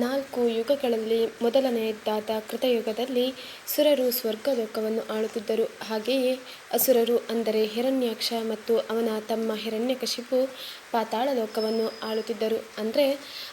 ನಾಲ್ಕು ಯುಗಗಳಲ್ಲಿ ಮೊದಲನೆಯದಾದ ಕೃತಯುಗದಲ್ಲಿ ಸುರರು ಸ್ವರ್ಗಲೋಕವನ್ನು ಆಳುತ್ತಿದ್ದರು. ಹಾಗೆಯೇ ಅಸುರರು ಅಂದರೆ ಹಿರಣ್ಯಾಕ್ಷ ಮತ್ತು ಅವನ ತಮ್ಮ ಹಿರಣ್ಯಕಶಿಪು ಪಾತಾಳ ಲೋಕವನ್ನು ಆಳುತ್ತಿದ್ದರು. ಅಂದರೆ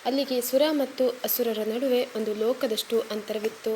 ಅಲ್ಲಿಗೆ ಸುರ ಮತ್ತು ಅಸುರರ ನಡುವೆ ಒಂದು ಲೋಕದಷ್ಟು ಅಂತರವಿತ್ತು.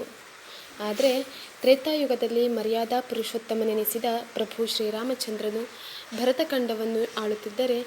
ಆದರೆ ತ್ರೇತಾಯುಗದಲ್ಲಿ ಮರ್ಯಾದಾ ಪುರುಷೋತ್ತಮನೆನಿಸಿದ ಪ್ರಭು ಶ್ರೀರಾಮಚಂದ್ರನು ಭರತಖಂಡವನ್ನು ಆಳುತ್ತಿದ್ದರೆ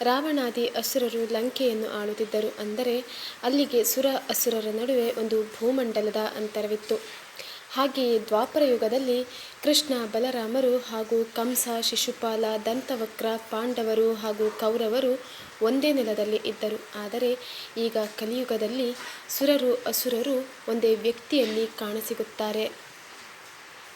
ರಾವಣಾದಿ ಅಸುರರು ಲಂಕೆಯನ್ನು ಆಳುತ್ತಿದ್ದರು ಅಂದರೆ ಅಲ್ಲಿಗೆ ಸುರ ಅಸುರರ ನಡುವೆ ಒಂದು ಭೂಮಂಡಲದ ಅಂತರವಿತ್ತು. ಹಾಗೆಯೇ ದ್ವಾಪರ ಯುಗದಲ್ಲಿ ಕೃಷ್ಣ, ಬಲರಾಮರು ಹಾಗೂ ಕಂಸ, ಶಿಶುಪಾಲ, ದಂತವಕ್ರ, ಪಾಂಡವರು ಹಾಗೂ ಕೌರವರು ಒಂದೇ ನೆಲದಲ್ಲಿ ಇದ್ದರು. ಆದರೆ ಈಗ ಕಲಿಯುಗದಲ್ಲಿ ಸುರರು ಅಸುರರು ಒಂದೇ ವ್ಯಕ್ತಿಯಲ್ಲಿ ಕಾಣಸಿಗುತ್ತಾರೆ.